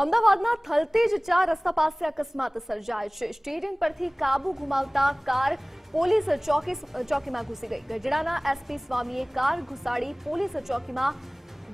અમદાવાદના થલતેજ ચાર રસ્તા પાસે અકસ્માત સર્જાય છે. સ્ટીરિંગ પરથી કાબુ ગુમાવતા કાર પોલીસ ચોકી ચોકીમાં ઘૂસી ગઈ. ગઢડાના એસપી સ્વામીએ કાર ઘુસાડી પોલીસ ચોકીમાં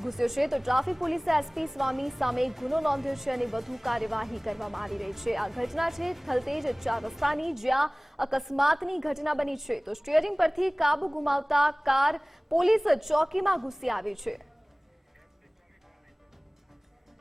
ઘૂસ્યો છે. તો ટ્રાફિક પોલીસે એસપી સ્વામી સામે ગુનો નોંધ્યો છે અને વધુ કાર્યવાહી કરવામાં આવી રહી છે. આ ઘટના છે થલતેજ ચાર રસ્તાની, જ્યાં અકસ્માતની ઘટના બની છે. તો સ્ટીયરિંગ પરથી કાબુ ગુમાવતા કાર પોલીસ ચોકીમાં ઘૂસી આવી છે.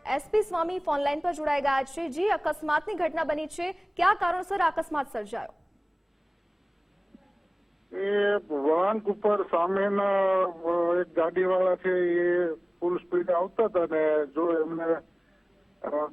એસપી સ્વામી ફોનલાઈન પર જોડાઈ ગયા છે. જી, અકસ્માતની ઘટના બની છે. કયા કારણોસર અકસ્માત સર્જાયો? એ વળાંક ઉપર સામેના એક ગાડીવાળા છે એ ફૂલ સ્પીડ આવતા હતા ને જો એમને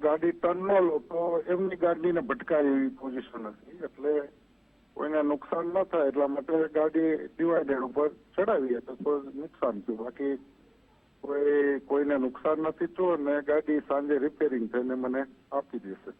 ગાડી ટર્ન ન લો તો એમની ગાડીને ભટકાય એવી પોઝિશન હતી. એટલે કોઈને નુકસાન ન થાય એટલા માટે ગાડી ડિવાઈડર ઉપર ચડાવી તો નુકસાન થયું. બાકી કોઈ કોઈને નુકસાન નથી થયું અને ગાડી સાંજે રિપેરિંગ થઈને મને આપી દેશે.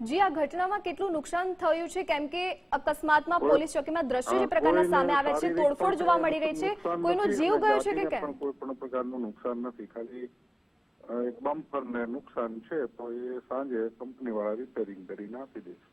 જી આ ઘટનામાં કેટલું નુકસાન થયું છે? કેમ કે અકસ્માતમાં પોલીસ ચોકીમાં દ્રશ્યો જે પ્રકારના સામે આવ્યા છે તોડફોડ જોવા મળી રહી છે. કોઈનો જીવ ગયો છે કે કેમ? કોઈ પણ પ્રકારનું નુકસાન નથી. ખાલી એક બમ્પર ને નુકસાન છે તો એ સાંજે કંપની વાળા રિપેરિંગ કરીને આપી દેશે.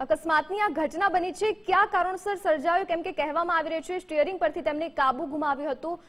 અકસ્માતની આ ઘટના બની છે. કયા કારણોસર સર્જાયો? કેમ કે કહેવામાં આવી રહ્યું છે સ્ટીયરિંગ પરથી તેમને કાબુ ગુમાવ્યું હતું.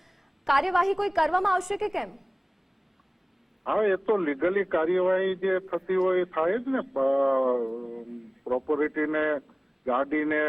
કાર્યવાહી કોઈ કરવામાં આવશે કે કેમ? હા એ તો લીગલી કાર્યવાહી જે થતી હોય થાય જ ને. પ્રોપર્ટીને ગાડીને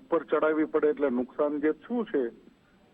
ઉપર ચડાવવી પડે એટલે નુકસાન જે શું છે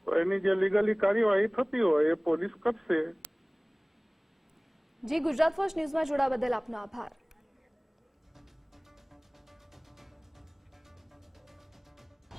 તો એની જે લીગલી કાર્યવાહી થતી હોય એ પોલીસ કરશે. જી ગુજરાત ફર્સ્ટ ન્યૂઝમાં જોડાવા બદલ આપનો આભાર.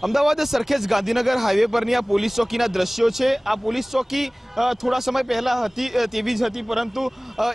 અમદાવાદ સરખેજ ગાંધીનગર હાઈવે પરની આ પોલીસ ચોકીના દ્રશ્યો છે. આ પોલીસ ચોકી થોડા સમય પહેલા હતી તેવી જ હતી, પરંતુ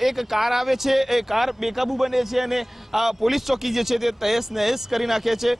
એક કાર આવે છે, એ કાર બેકાબુ બને છે અને આ પોલીસ ચોકી જે છે તે તહેસ નહેસ કરી નાખે છે.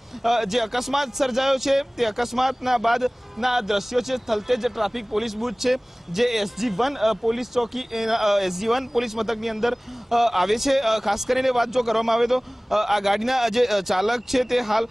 જે અકસ્માત સર્જાયો છે, તે અકસ્માતના બાદના દ્રશ્યો છે, થલતેજ ટ્રાફિક પોલીસ બૂથ છે, જે એસજી વન પોલીસ ચોકી એસજી વન પોલીસ મથકની અંદર આવે છે. ખાસ કરીને વાત જો કરવામાં આવે તો આ ગાડીના જે ચાલક છે તે હાલ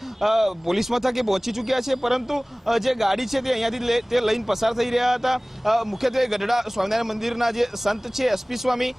પોલીસ મથકે પહોંચી ચૂક્યા છે, પરંતુ જે ગાડી છે તે અહીંયાથી તે લઈને પસાર થઈ રહ્યા હતા. મુખ્યત્વે ગઢડા સ્વામિનારાયણ મંદિરના જે સંત છે એસપી સ્વામી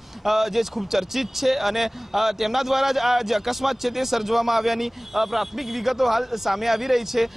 જે ખૂબ ચર્ચિત છે અને તેમના દ્વારા જ આ જે અકસ્માત છે તે સર્જવામાં આવ્યાની પ્રાથમિક વિગતો હાલ સામે આવી રહી છે.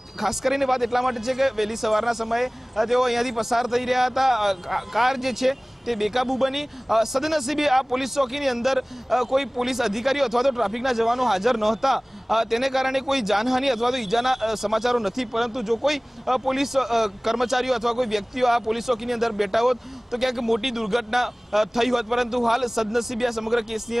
ખાસ કરીને વાત એટલા માટે છે કે વહેલી સવારના સમયે તેઓ અહીંયાથી પસાર થઈ રહ્યા હતા. કાર જે છે તે બેકાબુ બની. સદનસીબે આ પોલીસ ચોકીની અંદર કોઈ પોલીસ અધિકારીઓ અથવા તો ટ્રાફિકના જવાનો હાજર નહોતા. તેને કારણે કોઈ જાનહાનિ અથવા તો ઈજાના સમાચારો નથી. પરંતુ જો કોઈ પોલીસ કર્મચારીઓ અથવા કોઈ વ્યક્તિઓ આ પોલીસ ચોકીની અંદર બેઠા હોત તો ક્યાંક મોટી દુર્ઘટના થઈ હોત. પરંતુ હાલ સદનસીબે આ સમગ્ર કેસની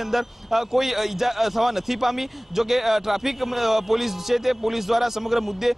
અંદર કોઈ ઈજા થવા નથી પામી. જો કે ટ્રાફિક પોલીસ છે તે પોલીસ દ્વારા સમગ્ર મુદ્દે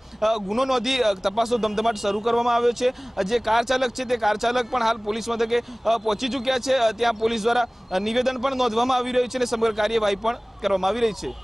ગુનો નોંધી તપાસનો ધમધમાટ શરૂ કરવામાં આવ્યો છે. જે કાર ચાલક છે તે કાર ચાલક પણ હાલ પોલીસ મથકે પહોંચી ચૂક્યા છે. ત્યાં પોલીસ દ્વારા નિવેદન પણ નોંધવામાં આવી રહ્યું છે અને સમગ્ર કાર્યવાહી પણ કરવામાં આવી રહી છે.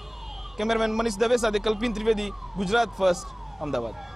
કેમેરામેન મનીષ દવે સાથે કલ્પિન ત્રિવેદી, ગુજરાત ફર્સ્ટ, અમદાવાદ.